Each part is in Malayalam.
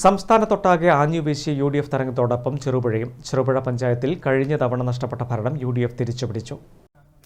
സംസ്ഥാനത്തൊട്ടാകെ ആഞ്ഞുവീശിയ യു ഡി എഫ് തരംഗത്തോടൊപ്പം ചെറുപുഴയും ചെറുപുഴ പഞ്ചായത്തിൽ കഴിഞ്ഞ തവണ നഷ്ടപ്പെട്ട ഭരണം യു ഡി എഫ് തിരിച്ചുപിടിച്ചു.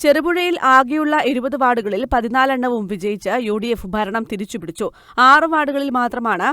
ചെറുപുഴയിൽ ആകെയുള്ള ഇരുപത് വാർഡുകളിൽ പതിനാലെണ്ണവും വിജയിച്ച് യു ഡി എഫ് ഭരണം തിരിച്ചുപിടിച്ചു. ആറ് വാർഡുകളിൽ മാത്രമാണ്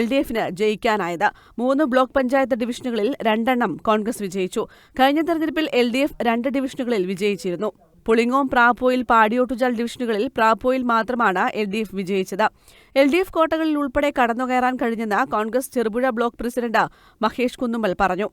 എൽ ഡി എഫിന് ജയിക്കാനായത്. മൂന്ന് ബ്ലോക്ക് പഞ്ചായത്ത് ഡിവിഷനുകളിൽ രണ്ടെണ്ണം കോൺഗ്രസ് വിജയിച്ചു. കഴിഞ്ഞ തെരഞ്ഞെടുപ്പിൽ എൽ ഡി എഫ് രണ്ട് ഡിവിഷനുകളിൽ വിജയിച്ചിരുന്നു. പുളിങ്ങോം പ്രാപ്പോയിൽ പാടിയോട്ടുചാൽ ഡിവിഷനുകളിൽ പ്രാപ്പോയിൽ മാത്രമാണ് എൽ ഡി എഫ് വിജയിച്ചത് എൽ ഡി എഫ് കോട്ടകളിൽ ഉൾപ്പെടെ കടന്നുകയറാൻ കഴിഞ്ഞെന്ന് Congress Cherupuzha block president Mahesh Kunnummal പറഞ്ഞു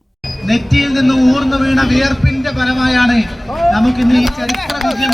നെറ്റിയിൽ നിന്ന് ഊർന്നു വീണ വിയർപ്പിന്റെ ഫലമായാണ് നമുക്കിന്ന് ഈ ചരിത്ര വിജയം.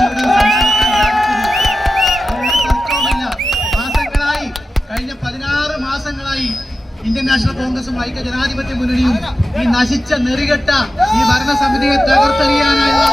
മാസങ്ങളായി കഴിഞ്ഞ പതിനാറ് മാസങ്ങളായി ഇന്ത്യൻ നാഷണൽ കോൺഗ്രസും ഐക്യ ജനാധിപത്യ മുന്നണിയും ഈ നശിച്ച നെറികെട്ട ഈ ഭരണസമിതിയെ തകർത്തെറിയാനുള്ള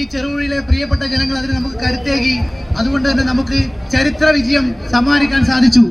ഈ ചെറുപുഴയിലെ പ്രിയപ്പെട്ട ജനങ്ങൾ അതിന് നമുക്ക് കരുത്തേകി. അതുകൊണ്ട് തന്നെ നമുക്ക് ചരിത്ര വിജയം സമ്മാനിക്കാൻ സാധിച്ചു.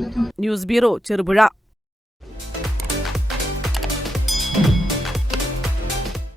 News bureau Cherupuzha.